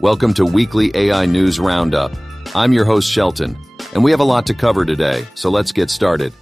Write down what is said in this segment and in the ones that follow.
Welcome to Weekly AI News Roundup. I'm your host, Shelton, and we have a lot to cover today, so let's get started.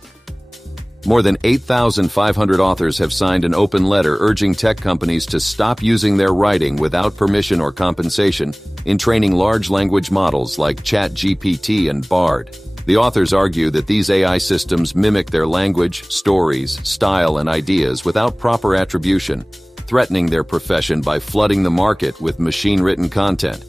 More than 8,500 authors have signed an open letter urging tech companies to stop using their writing without permission or compensation in training large language models like ChatGPT and Bard. The authors argue that these AI systems mimic their language, stories, style, and ideas without proper attribution, threatening their profession by flooding the market with machine-written content.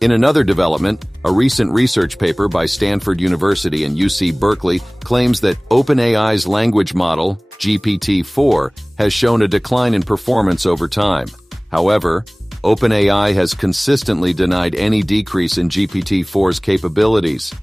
In another development, a recent research paper by Stanford University and UC Berkeley claims that OpenAI's language model, GPT-4, has shown a decline in performance over time. However, OpenAI has consistently denied any decrease in GPT-4's capabilities.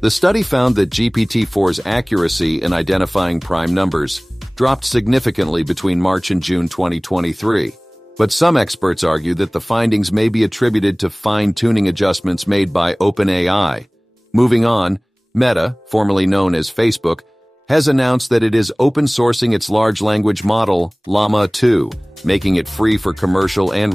The study found that GPT-4's accuracy in identifying prime numbers dropped significantly between March and June 2023. But some experts argue that the findings may be attributed to fine-tuning adjustments made by OpenAI. Moving on, Meta, formerly known as Facebook, has announced that it is open sourcing its large language model, Llama 2, making it free for commercial and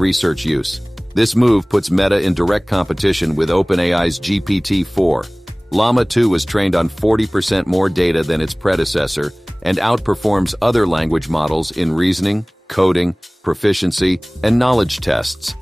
research use. This move puts Meta in direct competition with OpenAI's GPT-4. Llama 2 was trained on 40% more data than its predecessor and outperforms other language models in reasoning, coding, proficiency, and knowledge tests.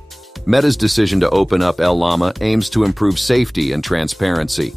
Meta's decision to open up LLaMA aims to improve safety and transparency.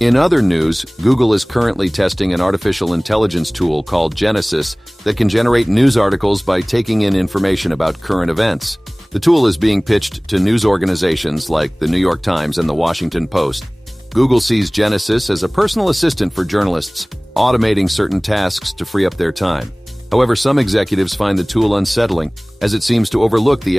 In other news, Google is currently testing an artificial intelligence tool called Genesis that can generate news articles by taking in information about current events. The tool is being pitched to news organizations like the New York Times and the Washington Post. Google sees Genesis as a personal assistant for journalists, automating certain tasks to free up their time. However, some executives find the tool unsettling, as it seems to overlook the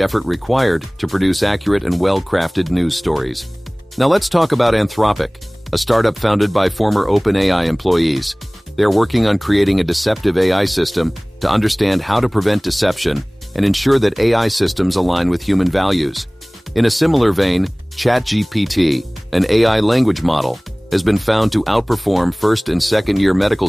effort required to produce accurate and well-crafted news stories. Now let's talk about Anthropic, a startup founded by former OpenAI employees. They're working on creating a deceptive AI system to understand how to prevent deception and ensure that AI systems align with human values. In a similar vein, ChatGPT, an AI language model, has been found to outperform first and second year medical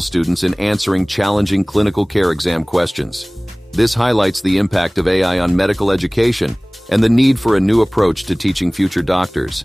students in answering challenging clinical care exam questions. This highlights the impact of AI on medical education and the need for a new approach to teaching future doctors.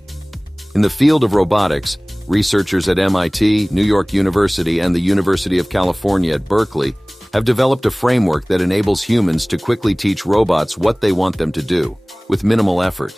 In the field of robotics, researchers at MIT, New York University, and the University of California at Berkeley have developed a framework that enables humans to quickly teach robots what they want them to do, with minimal effort.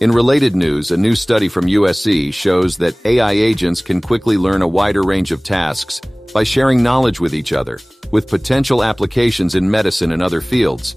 In related news, a new study from USC shows that AI agents can quickly learn a wider range of tasks by sharing knowledge with each other, with potential applications in medicine and other fields.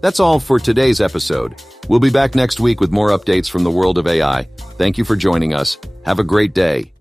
That's all for today's episode. We'll be back next week with more updates from the world of AI. Thank you for joining us. Have a great day.